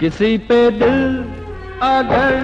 किसी पे दिल अगर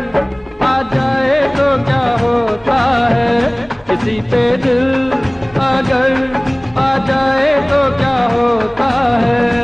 आ जाए तो क्या होता है? किसी पे दिल अगर आ जाए तो क्या होता है?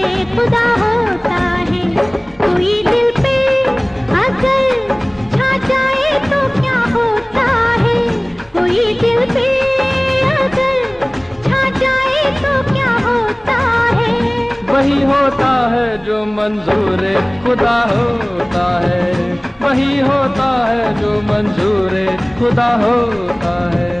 मंजूर खुदा होता है। वही होता है जो मंजूर खुदा होता है।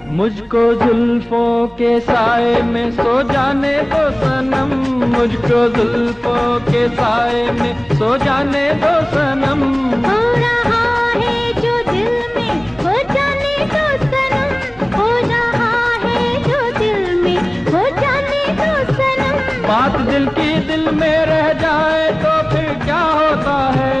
मुझको जुल्फों के साए में सो जाने दो सनम। मुझको जुल्फों के साए में सो जाने दो सनम। हो रहा है जो दिल में हो जाने दो सनम। हो रहा है जो दिल में हो जाने दो सनम। बात दिल की दिल में रह जाए तो फिर क्या होता है?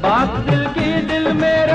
बात दिल की दिल में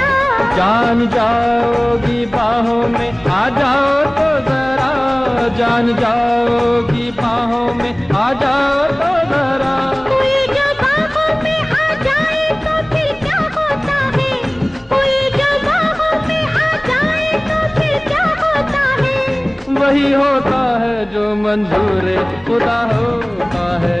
खुदा होता है,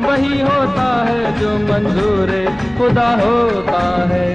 वही होता है जो मंजूर खुदा होता है।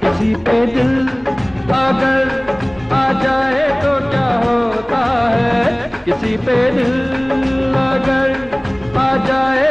किसी पे दिल अगर आ जाए तो क्या होता है? किसी पे दिल अगर आ जाए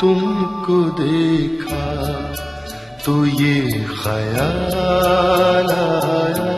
तुमको देखा तो ये ख्याल आया।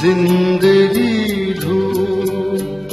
ज़िंदगी धूप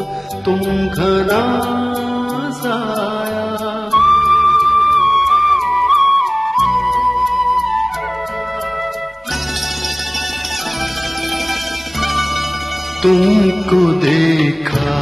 तुम घना साया तुमको देखा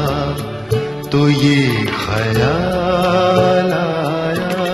तो ये ख्याल आया।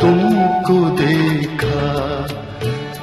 तुमको देखा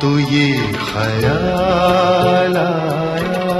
तो ये ख्याल आया।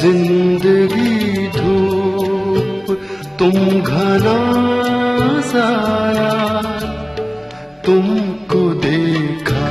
ज़िंदगी धूप तुम घना साया। तुमको देखा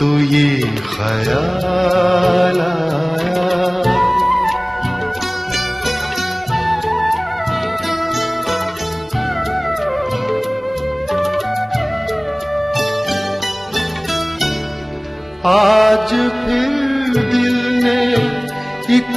तो ये ख्याल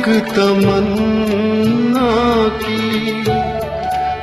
एक तमन्ना की।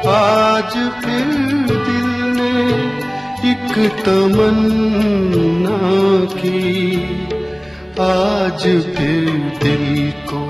आज फिर दिल ने एक तमन्ना की। आज फिर दिल को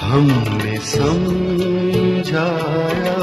हमने समझाया।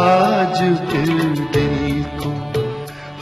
आज फिर दिल को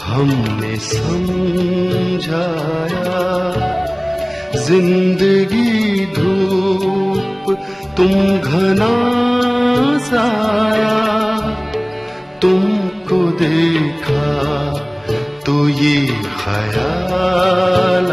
हमने समझाया। ज़िंदगी धूप तुम घना साया तुमको देखा तो ये ख्याल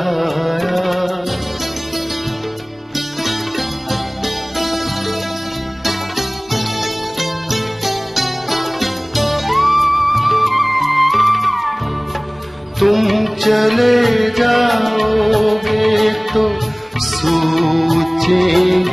तुम चले सोचेंगे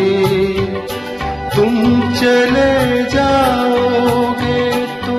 तुम चले जाओगे तो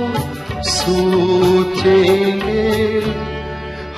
सोचेंगे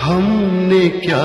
हमने क्या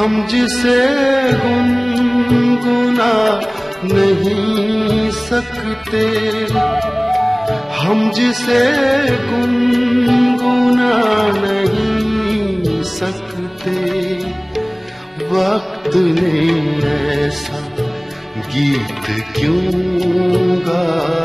हम जिसे गुनगुना नहीं सकते, हम जिसे गुनगुना नहीं सकते, वक्त ने ऐसा गीत क्यों गाया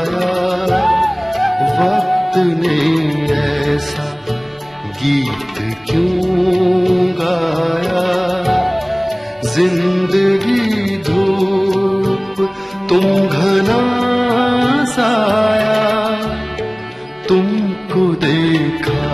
तुमको देखा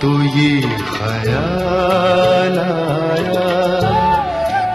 तो ये ख्याल आया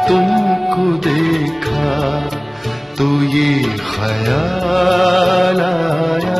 तुमको देखा तो ये ख्याल आया।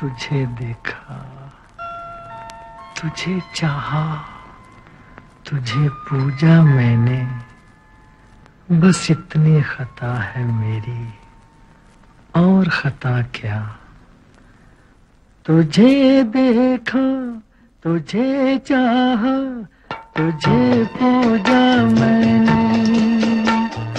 तुझे देखा, तुझे चाहा तुझे पूजा मैंने। बस इतनी खता है मेरी। और खता क्या? तुझे देखा, तुझे चाहा, तुझे पूजा मैंने।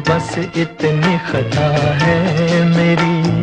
बस इतनी खता है मेरी।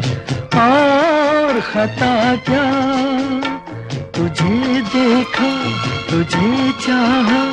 और खता क्या? तुझे देखा, तुझे चाहा,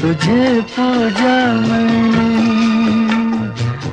तुझे पूजा मैंने।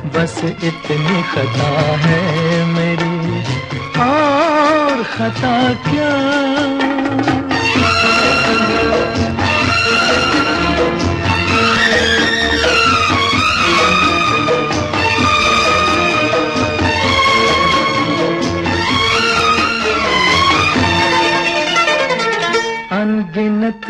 बस इतनी खता है मेरी, और खता क्या?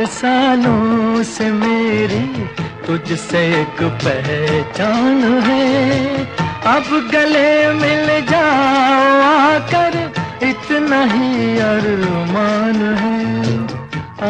सालों से मेरी तुझसे एक पहचान है। अब गले मिल जाओ आकर, इतना ही अरमान है।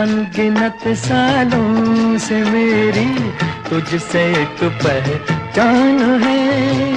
अनगिनत सालों से मेरी तुझसे एक पहचान है।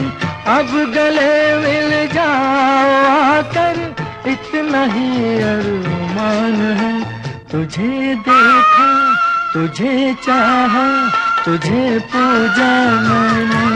अब गले मिल जाओ आकर, इतना ही अरमान है। तुझे देखा, तुझे चाहा, तुझे पूजा मैंने।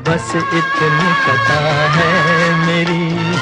बस इतनी खता है मेरी,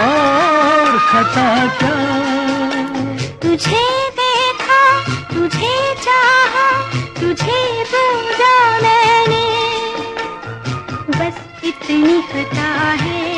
और खता क्या? तुझे देखा, तुझे चाहा, तुझे पूजा मैंने। बस इतनी खता है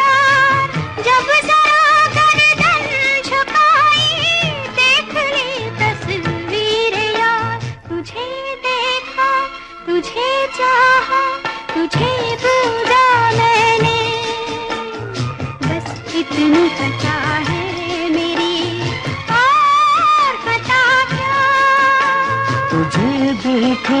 देखा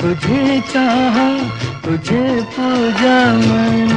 तुझे चाहा तुझे तो पूजा मन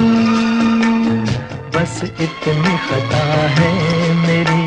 बस इतनी खता है मेरी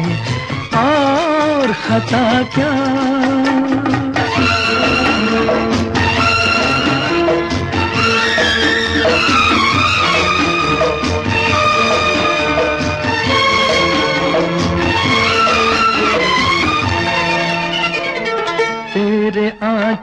और खता क्या?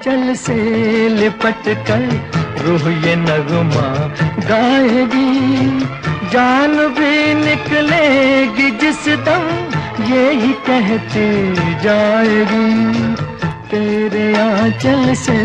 आंचल से लिपट कर रूह ये नगमा गाएगी। जान भी निकलेगी जिस दम ये ही कहती जाएगी। तेरे आंचल से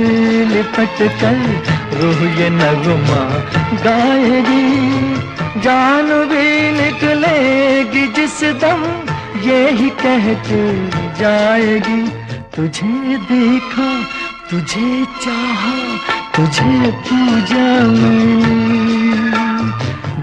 लिपट कर रूह ये नगमा गाएगी। जान भी निकलेगी जिस दम ये ही कहती जाएगी। तुझे देखा तुझे चाहा, तुझे पूजा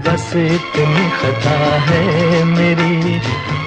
बस इतनी खता है मेरी,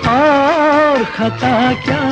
और खता क्या?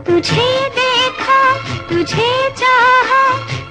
तुझे देखा, तुझे चाहा,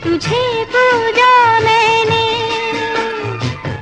तुझे पूजा मैंने।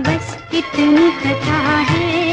बस इतनी कथा है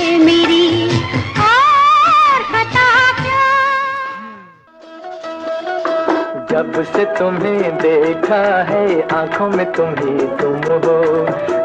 जब से तुम्हें देखा है आँखों में तुम ही तुम हो।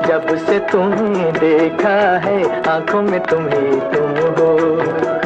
जब से तुम्हें देखा है आँखों में तुम ही तुम हो।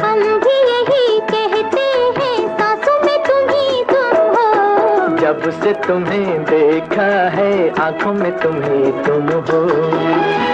हम भी यही कहते हैं सांसों में तुम ही तुम हो। जब से तुम्हें देखा है आँखों में तुम ही तुम हो।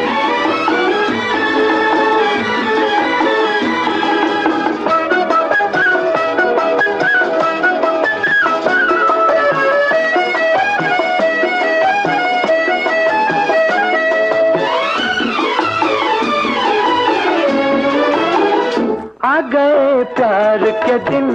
के दिन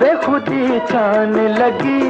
बेखुदी छाने लगी।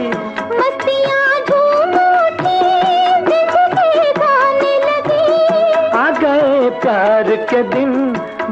मस्तियाँ झूम उठी लगी। आ गए प्यार के दिन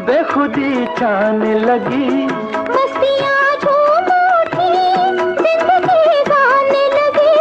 बेखुदी छाने लगी। मस्तियाँ झूम उठी ज़िंदगी गाने लगी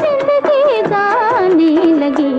ज़िंदगी गाने लगी।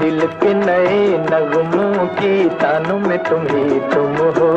दिल के नए नगमों की तानों में तुम ही तुम हो।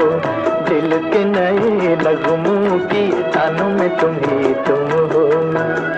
दिल के नए नगमों की तन में तुम ही तुम हो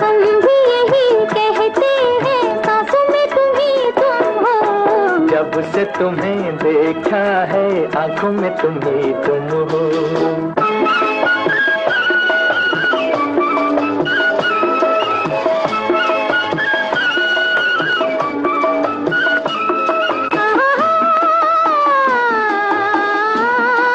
हम भी यही कहते हैं सांसों में तुम ही तुम हो। जब से तुम्हें देखा है आँखों में तुम ही तुम हो।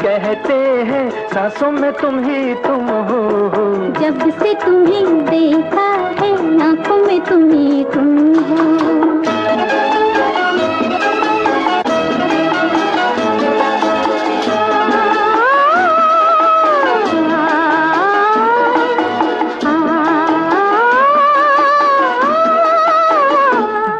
कहते हैं सांसों में तुम ही तुम हो। जब से तुम्हें देखा है आँखों में तुम ही तुम हो।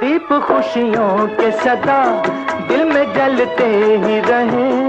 दीप खुशियों के सदा दिल में जलते ही रहे।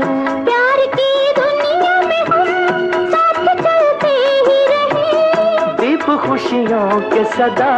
खुशियों के सदा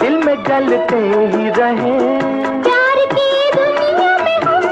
दिल में जलते ही रहे। प्यार की दुनिया में हम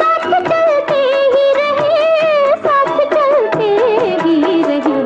साथ चलते ही रहे साथ चलते ही रहे।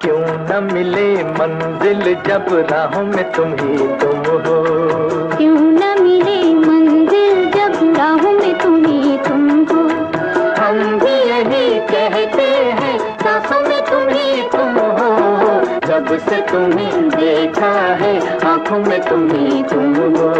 क्यों न मिले मंजिल जब राहों में तुम ही तुम? से तुम्हें देखा है, आँखों में तुम्हें तुम हो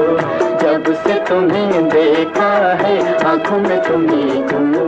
जब से तुम्हें देखा है, आँखों में तुम्हें तुम हो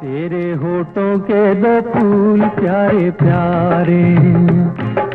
तेरे होठों के दो फूल प्यारे प्यारे,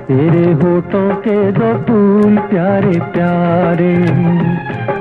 तेरे होठों के दो फूल प्यारे प्यारे,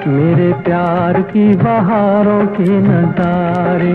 मेरे प्यार की बहारों के नजारे।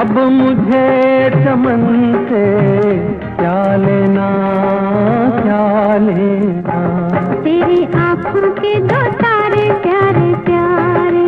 अब मुझे चमन से क्या लेना क्या लेना तेरी आँखों के दो तारे प्यारे प्यारे।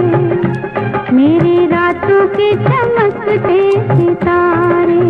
मेरी रातों के चमकते सितारे।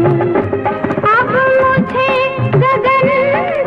अब मुझे गगन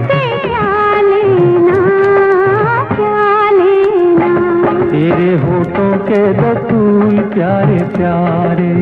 से लेना क्या लेना तेरे होठों के दो फूल प्यारे प्यारे।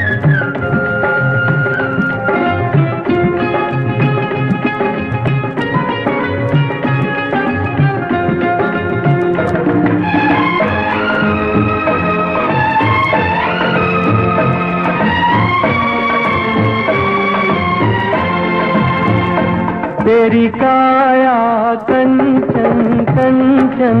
तेरी काया कंचन कंचन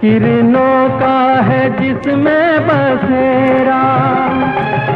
किरणों का है जिसमें बसेरा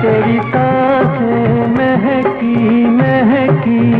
तेरी साँसें महकी महकी।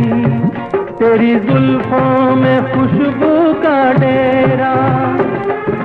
तेरी जुल्फों में खुशबू का डेरा।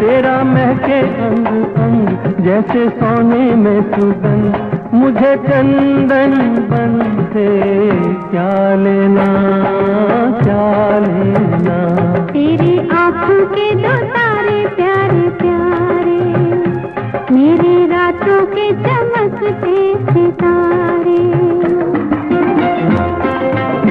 तेरा महके अंग अंग जैसे सोने में सुगंध। मुझे चंदन बन से क्या लेना क्या लेना? तेरी आँखों के दो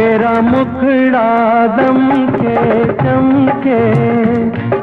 तेरा मुखड़ा दम के चमके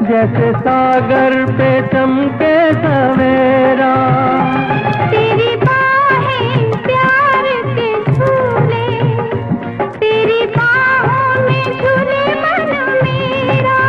जैसे सागर पे चमके सवेरा। तेरी बाहें प्यार के झूले तेरी बाहों में झूले मन मेरा।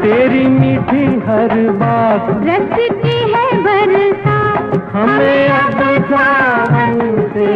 तेरी मीठी हर बात रसती है बरसात हमें अब सावन से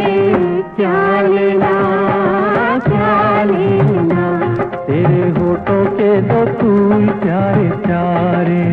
क्या लेना? लेना तेरे होठों के दो फूल प्यारे प्यारे।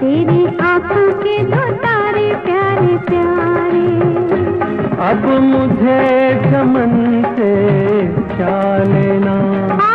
तेरी आँखों के दो तारे प्यारे प्यारे। अब मुझे चमन से क्या लेना।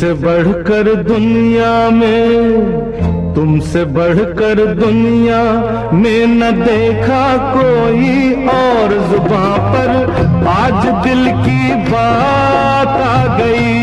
तुमसे बढ़कर दुनिया में, तुमसे बढ़कर दुनिया में न देखा कोई और जुबां पर। आज दिल की बात आ गई।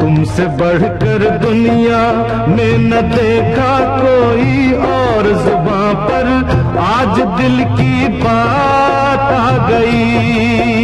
तुमसे बढ़कर दुनिया में न देखा कोई और जुबां पर। आज दिल की बात आ गई।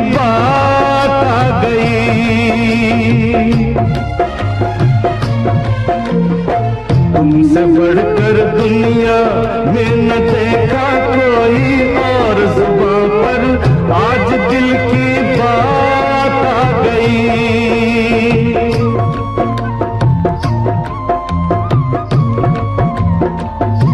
बात आ गई। तुमसे बढ़कर दुनिया में न देखा कोई और सुबह पर। आज दिल की बात आ गई।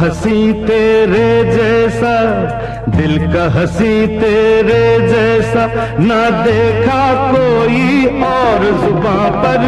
हसी तेरे जैसा, दिल का हसी तेरे जैसा। ना देखा कोई और जुबा पर,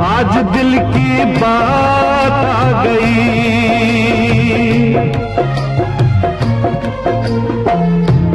आज दिल की बात आ गई।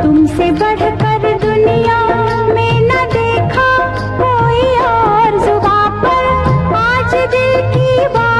तुमसे बढ़कर दुनिया न देखा की बात